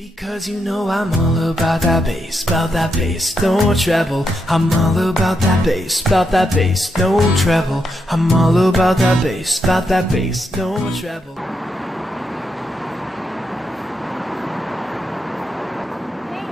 Because you know I'm all about that bass, about that bass, no treble. I'm all about that bass, about that bass, no treble. I'm all about that bass, about that bass, no treble. Hey,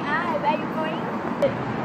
I, where you going?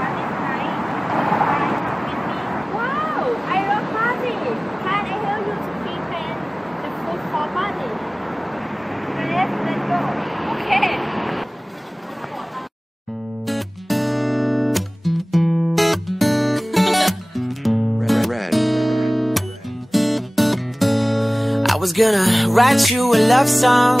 Was gonna write you a love song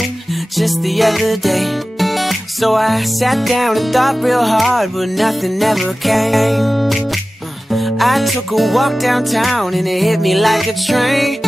just the other day. So I sat down and thought real hard, but nothing ever came. Uh, I took a walk downtown and it hit me like a train.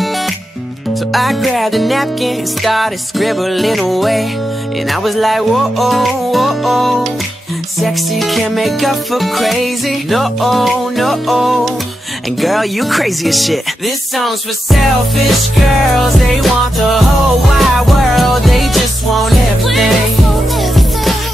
So I grabbed a napkin and started scribbling away. And I was like, whoa, oh, whoa, oh. Sexy can't make up for crazy. No, oh, no, oh. And girl, you crazy as shit. This song's for selfish girls. They want the whole wide world. They just want everything.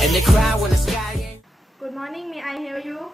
And they cry when the sky ain't. Good morning, may I help you?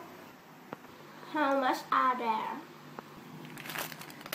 How much are there?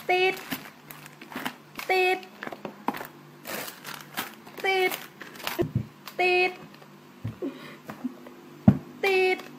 Teeth. Teeth. Teeth. Teeth. Teeth.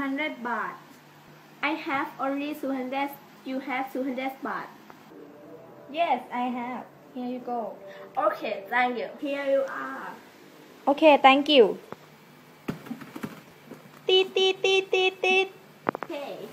Two hundred baht. I have only 200. You have 200 baht. Yes, I have. Here you go. Okay, thank you. Here you are. Okay, thank you. Teet, teet, teet. Okay.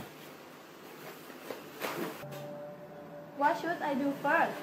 What should I do first?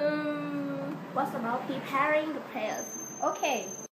Hmm, um, what's about preparing the prayers? Okay.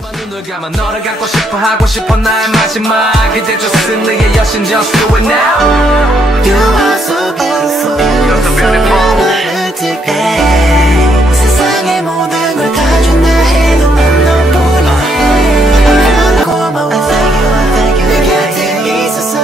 봐 눈을 감아 너를 갖고 싶어 하고 싶어 나의 마지막 이제 좋습니의 여신 just do it now You are so beautiful, You're so beautiful. 너를 특별해 세상의 모든 걸 다 준다 해도 난 너뿐이야 고마워 I thank you, I thank you 내 곁에 있어서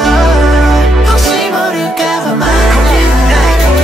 혹시 모를까봐 말해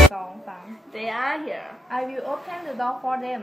song song. They are here. I will open the door for them.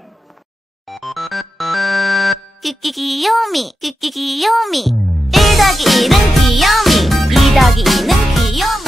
끼끼 귀요미 끼끼 귀요미. 1 더하기 2는 귀요미 2 더하기 2는 귀요미.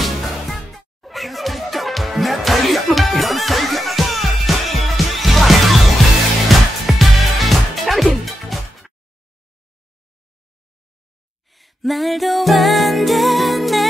말도 안돼내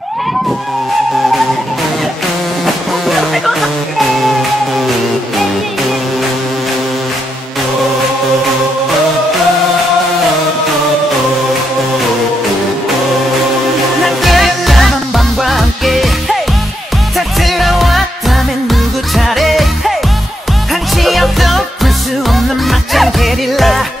수 없는 막장 게릴라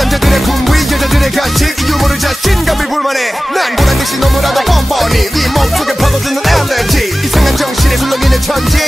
남자들의 분위 여자들의 가치 이 유머를 자신감을 불만해. 난 보란 듯이 너무나도 뻔뻔히 네 몸속에 퍼져드는 알레르기 이상한 정신에 술렁이는 천지